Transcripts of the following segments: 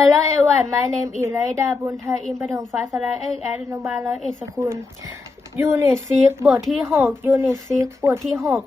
Hello everyone, my name is Raida บุญไทยอินปฐมฟ้าสลายเอกแอดอนุบาลร้อยเอ็ดสกุลยูนิตซิกบทที่หกยูนิตซิกบทที่หก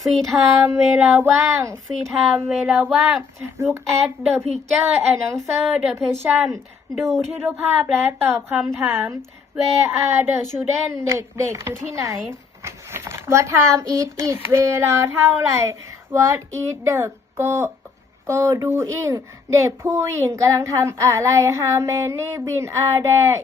ฟรีไทม์เวลาว่างฟรีไทม์เวลาว่าง look at the picture and answer the question ดูที่รูปภาพและตอบคำถาม where are the children เด็กๆ อยู่ที่ไหน What time is it เวลาเท่าไหร่ What is the go go doing เด็กผู้หญิงกำลังทำอะไร How many bin are there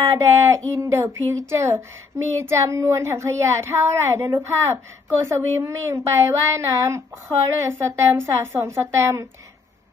are there in the picture มีจำนวนถังขยะเท่าไหร่ในรูปภาพ Go swimming ไปว่ายน้ำ Collect stamp สะสมสแตมป์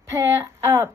Pair up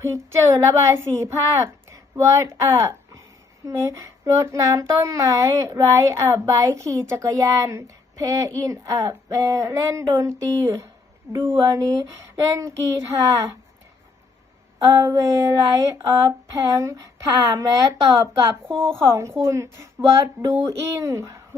picture ระบายสีภาพ What up เมรดน้ำต้นไม้ไรอับไบขี่จักรยานเพอินอับเล่นดนตรี ดูอันนี้เล่นกีตาร์ A way Light of Pank ถามและตอบกับคู่ของคุณ What doing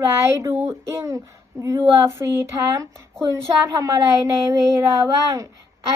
right doing your free time คุณชอบทำอะไรในเวลาว่าง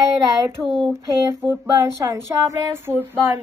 I like to play football ฉันชอบเล่นฟุตบอล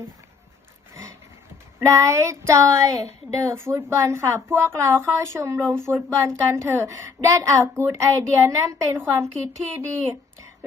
ได้จอยเดอะฟุตบอลค่ะ พวกเราเข้าชมรมฟุตบอลกันเถอะ That a good idea นั่นเป็นความคิดที่ดี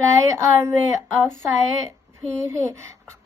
Right on way of sight พีที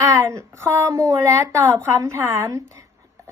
อ่านข้อมูลและตอบคำถาม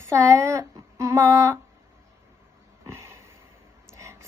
ไซมอ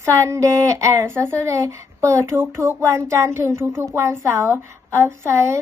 Sunday and Saturday เปิดทุกๆวันจันทร์ถึงทุกๆวันเสาร์ Offside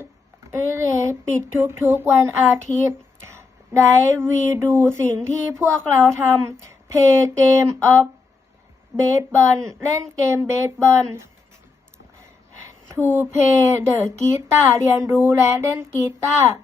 ปิดทุกๆวันอาทิตย์ ได้วีดูสิ่งที่พวกเราทำ Play Game of Baseball เล่นเกมเบสบอล To play the guitar เรียนรู้และเล่นกีตาร์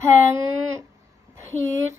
Paint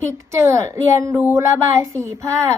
Picture เรียนรู้ระบายสีภาพ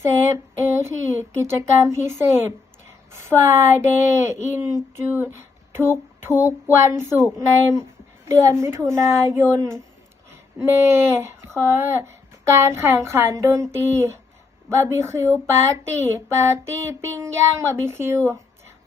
Save a t กิจกรรมพิเศษ Friday in June ทุกทุกวันศุกร์ในเดือนมิถุนายน เมคอการแข่งขันดนตรีบาร์บีคิวปาร์ตี้ปาร์ตี้ปิ้งย่างบาร์บีคิว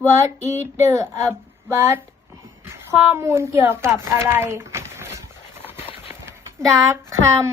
What is the about ข้อมูลเกี่ยวกับอะไร Dark come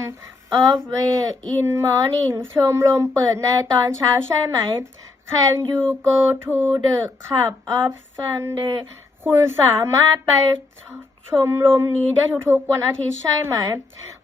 of way in morning ชมรมเปิดในตอนเช้าใช่ไหม Can you go to the club of Sunday คุณสามารถไป ชมรมนี้ได้ทุกๆ วันอาทิตย์ใช่ไหม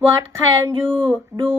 What can you do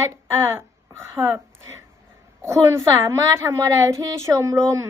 at a club คุณสามารถทำอะไรที่ชมรม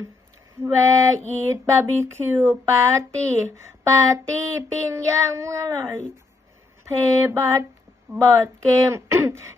Where is barbecue party ปาร์ตี้ปิ้งย่างเมื่อไหร่ Play บัตบอร์ดเกม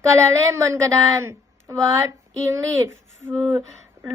การะเล่นบนกระดาน What English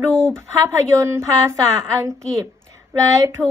ดูภาพยนตร์ภาษาอังกฤษ Write to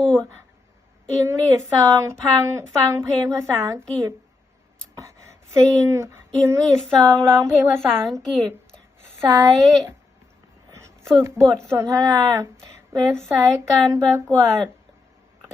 English song พังฟังเพลงภาษาอังกฤษ Sing English song ร้องเพลงภาษาอังกฤษไซต์ฝึกบทสนทนา เว็บไซต์การประกวด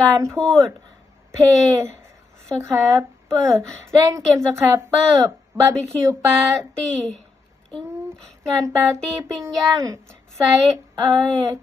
การพูด Play Scrapper เล่นเกม Scrapper Barbecue Party อิ๊งงานปาร์ตี้ปิ้งย่าง ไซเอ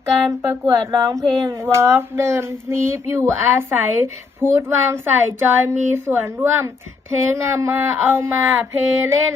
การประกวดร้องเพลง Walk เดิม Live อยู่อาศัย พูดวางใส่จอยมีส่วนร่วม เทคนำมาเอามาเพเล่น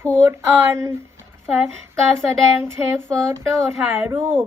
พูดออนการแสดงเทคโฟโต้ถ่ายรูป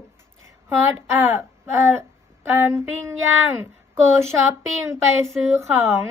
ฮอตอะการปิ้งย่าง โกช้อปปิ้งไปซื้อของ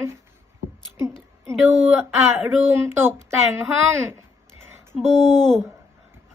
ดูอะรูมตกแต่งห้อง บู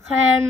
แคน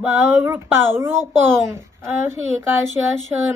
เบาเป่าลูกโป่งอาทีการเชื้อเชิญ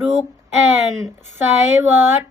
ลุกแอนไซวอต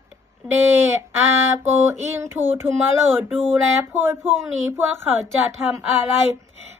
เดย์อาโกอิงทูทูมอร์โลดูแลพูดพรุ่งนี้พวกเขาจะทำอะไร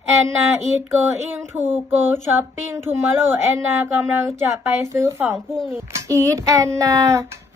แอนนา is going to go shopping tomorrow แอนนากำลังจะไปซื้อของพรุ่งนี้ is Anna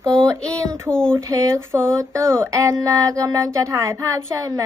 going to take photo แอนนากำลังจะถ่ายภาพใช่ไหม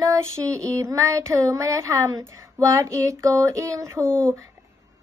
No she is ไม่เธอไม่ได้ทำ What is going to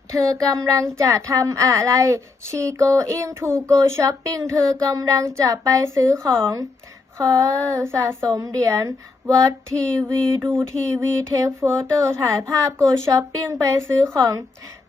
เธอกำลังจะทำอะไร She going to go shopping เธอกำลังจะไปซื้อของขอสะสมเหรียญ What TV ดูทีวี take photo ถ่ายภาพ go shopping ไปซื้อของ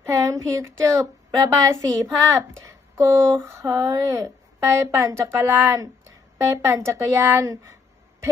Paint picture ระบายสีภาพ go ไปปั่นจักรยาน ไปปั่นจักรยานเพ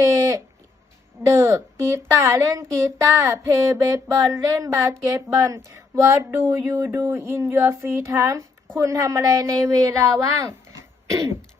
เดอะกีตาร์เล่นกีตาร์เพย์เบสบอลเล่นบาสเกตบอล What do you do in your free time คุณทำอะไรในเวลาว่าง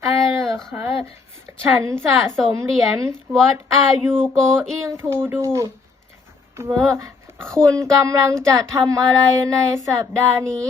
อะไรเหรอคะฉันสะสมเหรียญ What are you going to do เวอร์คุณกำลังจะทำอะไรในสัปดาห์นี้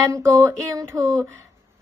I'm going to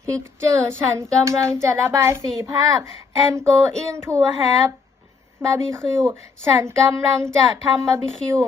picture ฉันกำลังจะระบายสีภาพ I'm going to have บาร์บีคิว ฉันกำลังจะทำบาร์บีคิว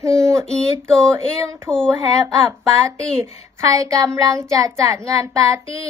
Who is going to have a party ใครกำลังจะจัดงานปาร์ตี้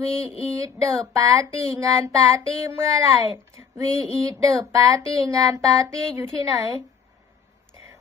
We eat the party งานปาร์ตี้เมื่อไหร่ We eat the party งานปาร์ตี้อยู่ที่ไหน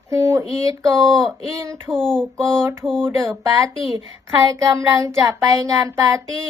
Who is going to go to the party ใครกำลังจะไปงานปาร์ตี้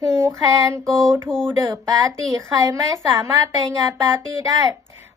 Who can go to the party ใครไม่สามารถไปงานปาร์ตี้ได้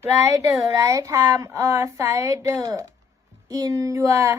Write the right time or cite the in your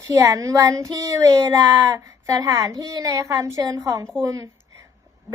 เขียนวันที่เวลาสถานที่ในคำเชิญของคุณ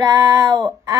Draw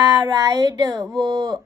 a write the word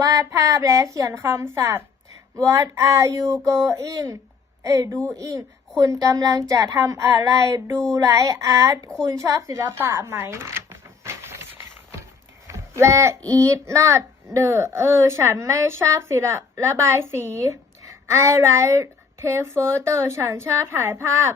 วาดภาพและเขียนคำศัพท์ What are you going เอ้ doing คุณกำลังจะทำอะไรดูไลฟ์อาร์ตคุณชอบศิลปะไหม Where is not the เออ ฉันไม่ชอบศิลประบายสี I like take photo ฉันชอบถ่ายภาพ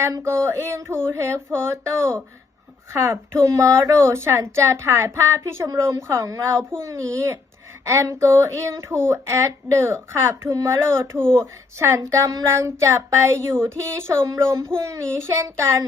I'm going to take photo ครับ tomorrow ฉันจะถ่ายภาพที่ชมรมของเราพรุ่งนี้ I'm going to at the ครับ tomorrow too ฉันกำลังจะไปอยู่ที่ชมรมพรุ่งนี้เช่นกัน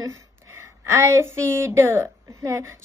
I see the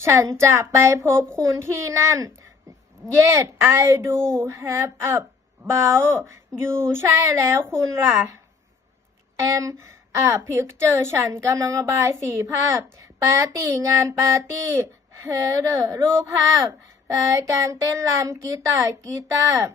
ฉันจะไปพบคุณที่นั่น Yes I do have about you ใช่แล้วคุณล่ะ am a picture ฉันกำลังระบายสีภาพ ปาร์ตี้งานปาร์ตี้ header รูปภาพ รายการเต้นรำกีตาร์กีตาร์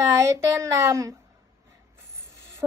รายเต้นรำฟ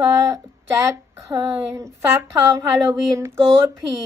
แจ็คเคยฟักทองฮาโลวีนโกดผี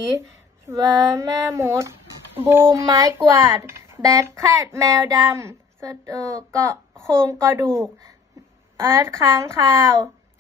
ว่าแม่มด บูมไม้กวาด แบ็คแคทแมวดำสเตอร์เกาะโครงกระดูกอาร์ตค้างคาว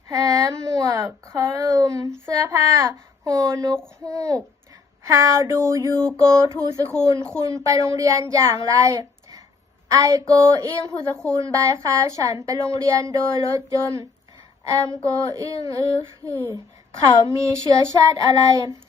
แฮมหมวกคอลุมเสื้อผ้า โฮนุกฮูก How do you go to school คุณไปโรงเรียนอย่างไร I going to school by car ฉันไปโรงเรียนโดยรถยนต์ I'm going if he เขามีเชื้อชาติอะไร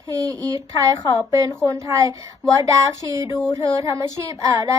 He is Thai เขาเป็นคนไทย What does she do เธอทำอาชีพอะไร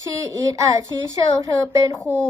She is a teacher เธอเป็นครู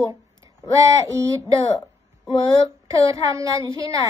Where is the work เธอทำงานอยู่ที่ไหน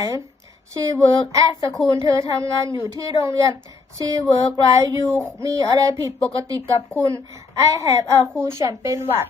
She work at school เธอทำงานอยู่ที่โรงเรียน She work like you มีอะไรผิดปกติกับคุณ I have a cold ฉันเป็นหวัด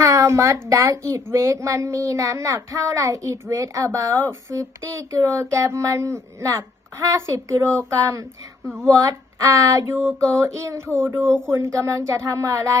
How much does it weigh มันมีน้ำหนักเท่าไหร่ It weighs about 50 กิโลกรัม มันหนัก 50 กิโลกรัม What are you going to do คุณกำลังจะทำอะไร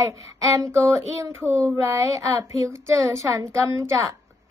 I'm going to write a picture ฉันกำลังจะ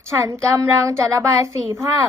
ฉันกำลังจะระบายสีภาพ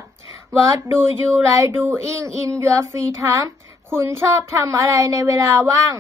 What do you like doing in your free time คุณชอบทำอะไรในเวลาว่าง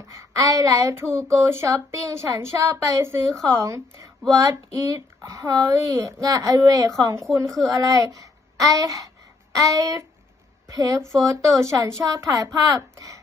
I like to go shopping ฉันชอบไปซื้อของ What is hobby งานอดิเรกของคุณคืออะไร I I take photo ฉันชอบถ่ายภาพ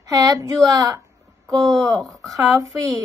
Have your go coffee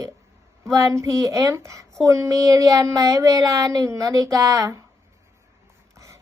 1 p.m. คุณมีเรียนไหมเวลาหนึ่งนาฬิกา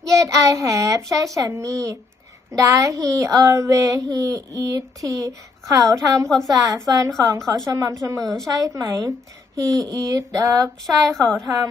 Yes I have ใช่ฉันมี Does he always he eat tea เขาทำความสะอาดฟันของเขาสม่ำเสมอใช่ไหม He eat dog ใช่เขาทำ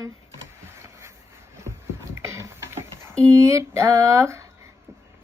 eat dog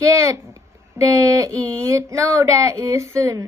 Yes they eat no there isn't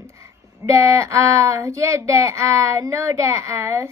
there are yes there are no there are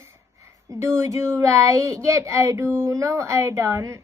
Do you like yes I do no I don't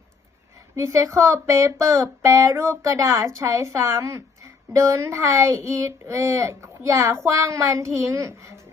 Recycle paper แปรรูปกระดาษใช้ซ้ำ Don't tie it เอ่ออย่าคว้างมันทิ้ง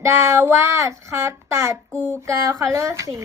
ดาวาดคัดตัดกูกาวคัลเลอร์สี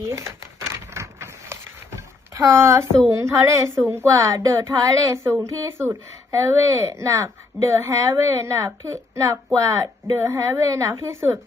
ทอสูงทอเลสูงกว่า เดอะทอเลสูงที่สุด heavy หนัก the heavy หนักที่หนักกว่า the heavy หนักที่สุด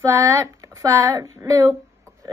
fast fast เร็ว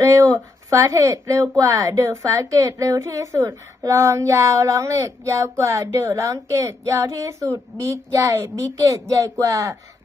เร็ว fastest เร็วกว่า the fastest เร็วที่สุดลองยาวลองเล็ก ยาวกว่า the longest ยาวที่สุด big ใหญ่ biggest ใหญ่กว่า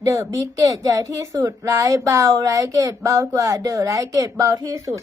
the biggest ใหญ่ที่สุด light เบา lightest เบากว่า the lightest เบาที่สุด